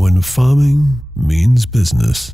when farming means business.